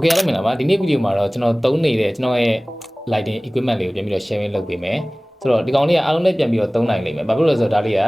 Okay အားလုံးမင်္ဂလာပါဒီနေ့ဗီဒီယိုမှာတော့ကျွန်တော်သုံးနေတဲ့ကျွန်တော်ရဲ့ lighting equipment လေးကိုပြန်ပြီးတော့ sharing လုပ်ပေးမယ်ဆိုတော့ဒီကောင်လေးကအားလုံးလည်းပြန်ပြီးတော့သုံးနိုင်လိမ့်မယ်ဘာဖြစ်လို့လဲဆိုတော့ဒါလေးက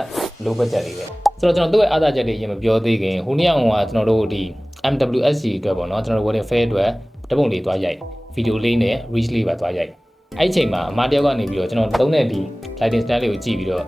low budget လေးပဲဆိုတော့ကျွန်တော်သူ့ရဲ့အားသာချက်တွေရင်မပြောသေးခင်ဟိုနေ့ကကျွန်တော်တို့ဒီ MWSC အတွက်ပေါ့နော်ကျွန်တော်တို့ wedding fair အတွက်တပုံလေးသွားရိုက်ဗီဒီယိုလေးနဲ့ reach လေးပါသွားရိုက်အဲ့ဒီအချိန်မှာအမတယောက်ကနေပြီးတော့ကျွန်တော်သုံးတဲ့ဒီ lighting stand လေးကိုကြည့်ပြီးတော့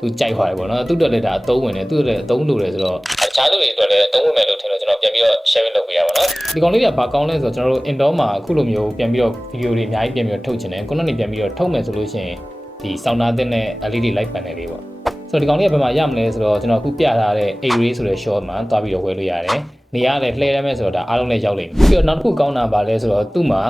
သူကြိုက်သွားတယ်ပေါ့နော်သူ့အတွက်လည်းဒါအသုံးဝင်တယ်သူ့အတွက်လည်းအသုံးလိုတယ်ဆိုတော့အခြားလူတွေအတွက်လည်းအသုံးဝင်မယ်လို့ထင်လို့ကျွန်တော် ပြန်ပြီးတော့ sharing လုပ်ပေးရပါတော့ဒီကောင်လေးကဘာကောင်းလဲဆိုတော့ကျွန်တော်တို့ indoor မှာအခုလိုမျိုးပြန်ပြီးတော့ဗီဒီယိုတွေအများကြီးပြန်ပြီးတော့ထုတ်ချင်တယ်ခုနကနေပြန်ပြီးတော့ထုတ်မယ်ဆိုလို့ရှိရင်ဒီ sound တဲ့နဲ့ LED light panel လေးပေါ့ဆိုတော့ဒီကောင်လေးကဘယ်မှာရမလဲဆိုတော့ကျွန်တော်အခုပြထားတဲ့ A-ray ဆိုတဲ့ short မှာတွားပြီးတော့ဝယ်လို့ရတယ်နေရလည်းလှည့်ရမ်းမယ်ဆိုတော့ဒါအားလုံးလည်းရောက်လိမ့်မယ်ပြီးတော့နောက်တစ်ခုကောင်းတာပါလဲဆိုတော့သူ့မှာ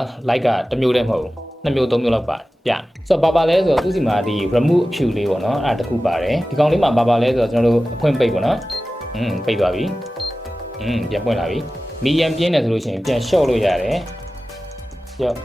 light ကတစ်မျိုးတည်းမဟုတ်ဘူးနှစ်မျိုးသုံးမျိုးလောက်ပါတယ်ပြဆိုတော့ဘာပါလဲဆိုတော့သူ့စီမှာဒီ remove အဖြူလေးပေါ့နော်အဲ့ဒါတစ်ခုပါတယ်ဒီကောင်လေးမှာဘာပါလဲဆိုတော့ကျွန်တော်တို့အဖွင့်ပိတ်ပေါ့နော်อืมပိတ်သွားပြီ อืมပြန်ပွင့်လာပြီမီယံပြင်းတယ်ဆိုလို့ရှိရင်ပြန် short လို့ရတယ်ရော့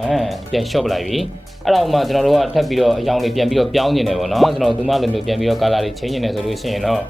အဲပြန် short ပလိုက်ပြီအဲ့တော့မှကျွန်တော်တို့ကထပ်ပြီးတော့အယောင်လေးပြန်ပြီးတော့ပြောင်းနေတယ်ပေါ့နော်ကျွန်တော်တို့မှလိုမျိုးပြန်ပြီးတော့ color တွေ change နေတယ်ဆိုလို့ရှိရင်တော့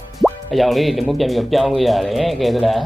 အယောင်လေးတွေလည်းပြန်ပြီးတော့ပြောင်းလို့ရတယ်ကဲသလား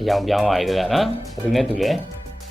အယောင်ပြောင်းသွားပြီသလားနော်ဘယ်သူနဲ့တူလဲ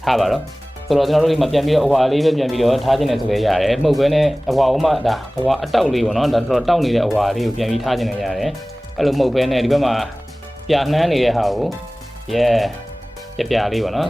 ထားပါတော့ဆိုတော့ကျွန်တော်တို့ဒီမှာပြန်ပြီးတော့အဝါလေးပဲပြန်ပြီးတော့ထားခြင်းနဲ့ဆိုလဲရတယ်မှုတ်ပဲနဲ့အဝါဥမဒါအဝါအတောက်လေးပေါ့နော်ဒါတော်တော်တောက်နေတဲ့အဝါလေးကိုပြန်ပြီးထားခြင်းနဲ့ရတယ်အဲ့လိုမှုတ်ပဲနဲ့ဒီဘက်မှာ ပြနှမ်းနေတဲ့ဟာကို yeah ပြပြလေးပေါ့နော်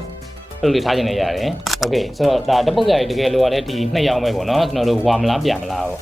အဲ့လိုလေးထားခြင်းနဲ့ရတယ်โอเคဆိုတော့ဒါတပုတ်ကြရတကယ်လိုရတဲ့ဒီနှစ်ယောက်ပဲပေါ့နော်ကျွန်တော်တို့ဝါမလားပြမလားပေါ့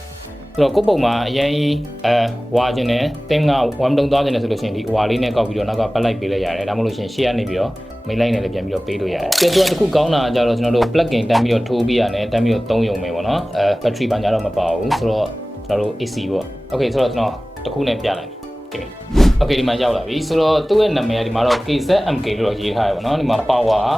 ဆိုတော့ကိုယ့်ပုံမှာအရင်ကြီးအဲဝါခြင်းနဲ့တင်းကဝမ်တုံသွားခြင်းနဲ့ဆိုလို့ရှိရင်ဒီဝါလေးနဲ့ကောက်ပြီးတော့နောက်ကပတ်လိုက်ပေးလိုက်ရတယ်ဒါမှမဟုတ်လို့ရှိရင်ရှေ့ကနေပြီးတော့မိတ်လိုက်နဲ့လည်းပြန်ပြီးတော့ပေးလို့ရတယ်ပြတော့တစ်ခုကောင်းတာကြတော့ကျွန်တော်တို့ plug in တန်းပြီးတော့ထိုးပြီးရတယ်တန်းပြီးတော့သုံးရုံပဲပေါ့နော်အဲ battery ဘာညာတော့မပါဘူးဆိုတော့ကျွန်တော်တို့ AC ပေါ့โอเคဆိုတော့ကျွန်တော်တစ်ခုနဲ့ပြလိုက်ဒီ Okay ဒီမှာရောက်လာပြီဆိုတော့သူ့ရဲ့နာမည်ကဒီမှာတော့ KZMK လို့တော့ရေးထားရပါတော့ဒီမှာ power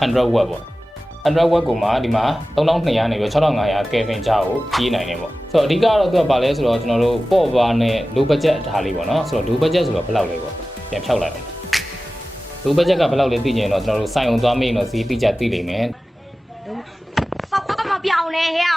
100 watt ပေါ့100 watt ကိုမှဒီမှာ3200နဲ့ပြီး6500 Kelvin ကြာကိုကြီးနိုင်တယ်ပေါ့ဆိုတော့အဓိကတော့သူကဘာလဲဆိုတော့ကျွန်တော်တို့ပေါ့ပါနဲ့ low budget အထားလေးပေါ့နော်ဆိုတော့ low budget ဆိုတော့ဘယ်လောက်လဲပေါ့ပြန်ဖြောက်လိုက်မယ် low budget ကဘယ်လောက်လဲသိရင်တော့ကျွန်တော်တို့စိုင်အောင်သွားမိရင်တော့ဈေးတိကျသိလိမ့်မယ်ဘာမှမပြောင်းလဲဟဲ့ဒါ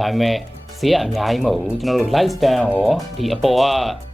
ပေမဲ့ ဈေးကအများကြီးမဟုတ်ဘူးကျွန်တော်တို့ light stand ရောဒီအပေါ်က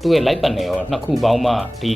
သူ့ရဲ့ light panel ရောနှစ်ခုပေါင်းမှဒီ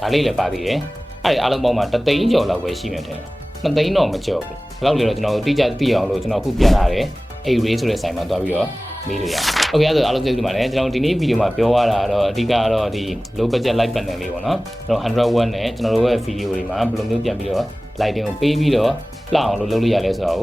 ဒါလေးလည်းပါသေးတယ်အဲ့ဒီအားလုံးပေါင်းမှတသိန်းကျော်လောက်ပဲရှိမှတယ်နှစ်သိန်းတော့မကျော်ဘူးဘယ်လောက်လဲတော့ကျွန်တော်တို့တိကျသိအောင်လို့ကျွန်တော်ခုပြထားတယ် A-ray ဆိုတဲ့ဆိုင်မှာသွားပြီးတော့မေးလို့ရတယ်။ Okay အဲ့ဒါဆိုအားလုံးကျေးဇူးတင်ပါတယ်။ကျွန်တော်ဒီနေ့ဗီဒီယိုမှာပြောရတာကတော့အဓိကကတော့ဒီ low budget light panel လေးပေါ့နော်။ကျွန်တော်100 watt နဲ့ကျွန်တော်တို့ရဲ့ဗီဒီယိုတွေမှာဘယ်လိုမျိုးပြန်ပြီးတော့ lighting ကိုပေးပြီးတော့လှအောင်လို့လုပ်လို့ရလဲဆိုတော့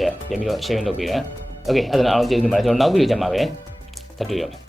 yeah ပြန်ပြီးတော့ sharing လုပ်ပေးတယ်။ Okay အဲ့ဒါဆိုအားလုံးကျေးဇူးတင်ပါတယ်ကျွန်တော်နောက်ဗီဒီယိုကြမှာပဲတက်တွေ့ရမယ်